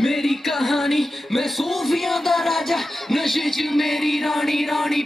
मेरी कहानी मैं सूफियाँ का राजा नशे च मेरी रानी रानी